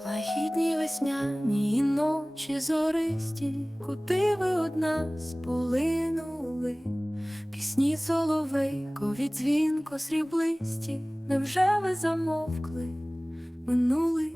Лагідні весняні ночі зористі, куди ви од нас полинули, пісні соловейкові, дзвінко сріблисті, невже ви замовкли, минули?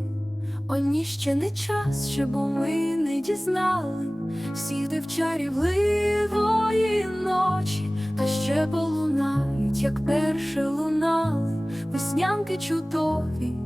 О, ні, ще не час, щоб ми не дізнали всіх див чарівливої ночі, та ще полунають, як перше лунали, веснянки чудові,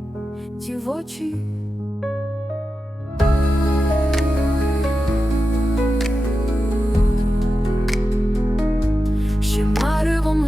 дівочі.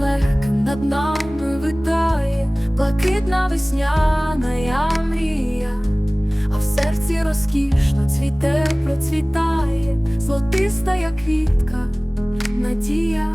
Легким над нами витає, блакитна весняна я мрія, а в серці розкішно цвіте, процвітає, золотиста як квітка, надія,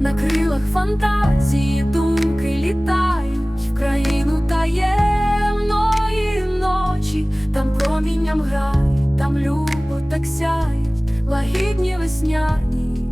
на крилах фантазії думки літають в країну таємної ночі, там промінням грають, там любо так сяють, лагідні весняні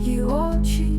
її очі.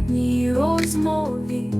Дивній розмові,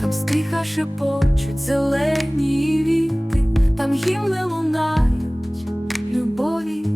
там стиха шепочуть зелені віти, там гімни лунають любові,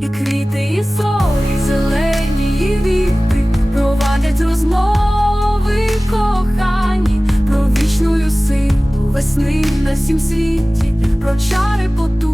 і квіти, і зорі, зелені віти. Провадять розмови кохані про вічну силу весни на сім світі, про чари потужні,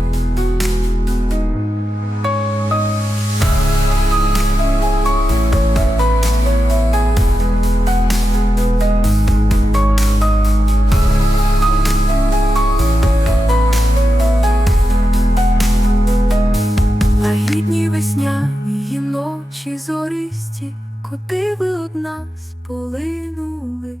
Лагідні весняні ночі зористі, куди ви од нас полинули?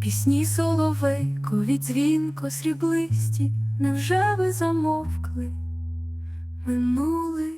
Пісні соловейкові, дзвінко сріблисті, невже ви замовкли, минули?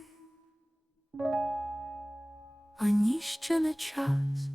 А ні ще не час,